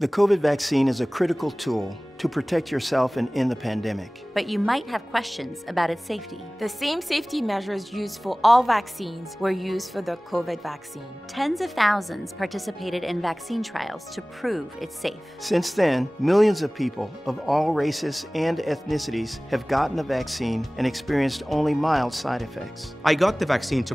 The COVID vaccine is a critical tool to protect yourself and end the pandemic. But you might have questions about its safety. The same safety measures used for all vaccines were used for the COVID vaccine. Tens of thousands participated in vaccine trials to prove it's safe. Since then, millions of people of all races and ethnicities have gotten the vaccine and experienced only mild side effects. I got the vaccine to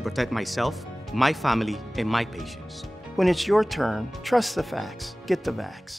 protect myself, my family, and my patients. When it's your turn, trust the facts. Get the vax.